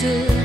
주.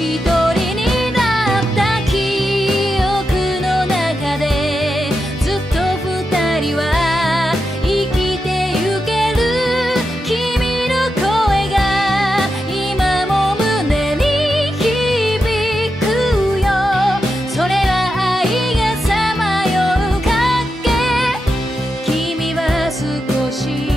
人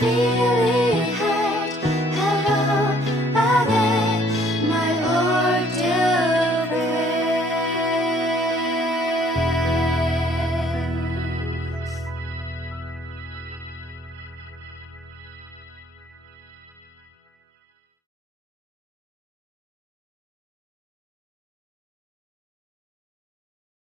feel